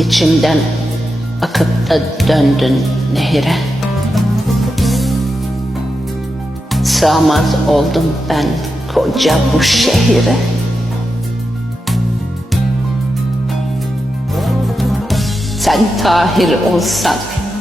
İçimden akıp da döndün nehire. Sığamaz oldum ben koca bu şehire. Sen Tahir olsan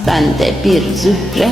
ben de bir zühre.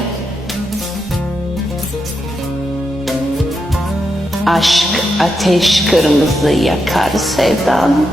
Aşk ateş kırmızı yakar sevdanı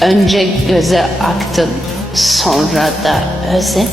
Önce göze aktın sonra da öze.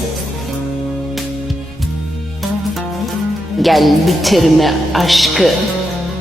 Gel bitirme aşkı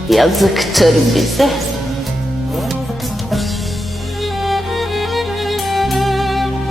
yazıktır bize.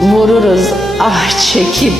Vururuz ah çekip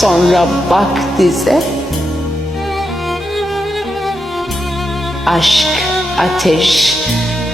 sonra bak dize. Aşk ateş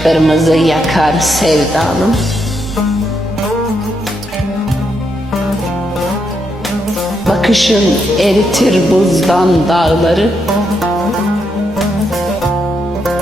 kırmızı yakar sevdanım Bakışın eritir buzdan dağları.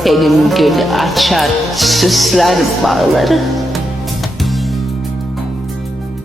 Elim gül açar süsler bağları.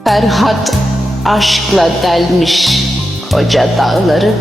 Ferhat aşkla delmiş koca dağları.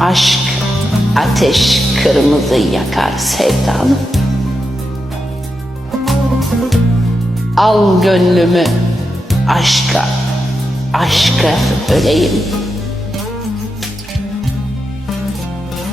Aşk ateş kırmızı yakar sevdanı Al gönlümü aşka aşka öleyim.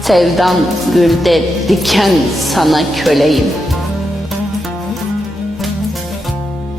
Sevdan gülde diken sana köleyim.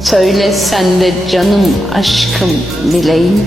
Söyle sen de canım aşkım bileyim.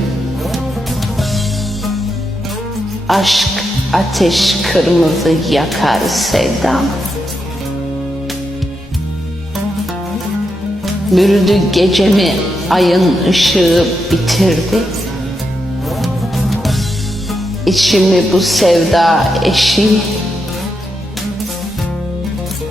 Aşk ateş kırmızı yakar sevdam. Bürüdü gecemi ayın ışığı bitirdi. İçimi bu sevda eşi.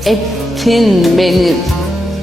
Ettin beni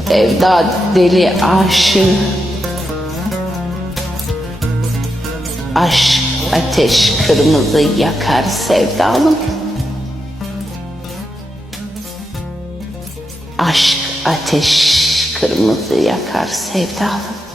sevda deli aşığı. Aşk ateş kırmızı yakar sevdalım Aşk ateş kırmızı yakar sevdalım